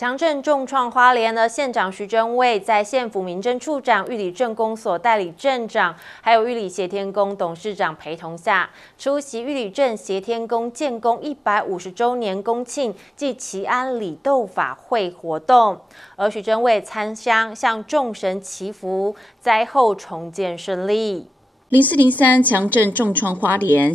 强震重创花莲的县长徐祯卫，在县府民政处长玉里镇公所代理镇长，还有玉里协天宫董事长陪同下，出席玉里镇协天宫建工一百五十周年公庆暨祈安礼斗法会活动。而徐祯卫参香向众神祈福，灾后重建顺利。零四零三强震重创花莲，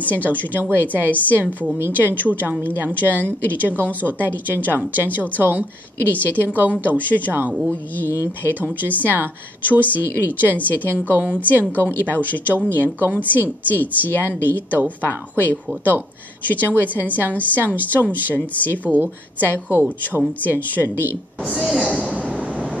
县长徐正卫在县府民政处长明良珍、玉里镇公所代理镇长詹秀聪、玉里协天宫董事长吴余莹陪同之下，出席玉里镇协天宫建工一百五十周年公庆暨祈安礼斗法会活动。徐正卫参香向众神祈福，灾后重建顺利。虽然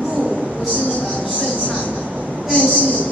路不是那么顺畅，但是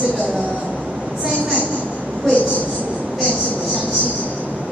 这个。灾难会止住，但是我相信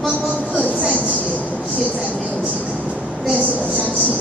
观光客暂且现在没有进来，但是我相信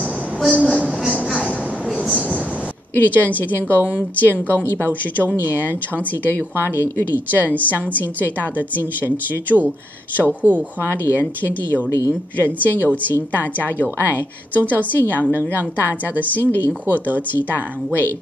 温暖和爱会进来。玉里镇协天宫建工一百五十周年，长期给予花莲玉里镇乡亲最大的精神支柱，守护花莲天地有灵，人间有情，大家有爱。宗教信仰能让大家的心灵获得极大安慰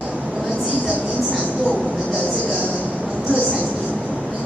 这个特产。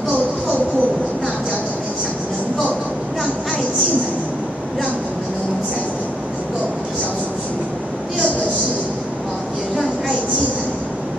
透过我们大家的分享，能够让爱进来，让我们的农产品能够销出去。第二个是啊，也让爱进来，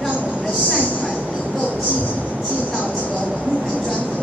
让我们的善款能够进进到这个木盘专户，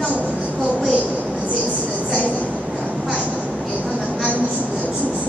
让我们能够为我们这一次的灾民赶快给他们安住的住所。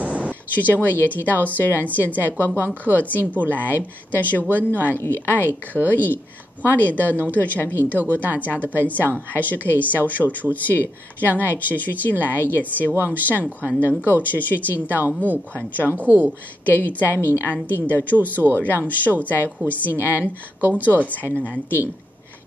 徐正伟也提到，虽然现在观光客进不来，但是温暖与爱可以。花莲的农特产品透过大家的分享，还是可以销售出去，让爱持续进来。也希望善款能够持续进到募款专户，给予灾民安定的住所，让受灾户心安，工作才能安定。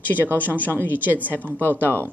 记者高双双玉里镇采访报道。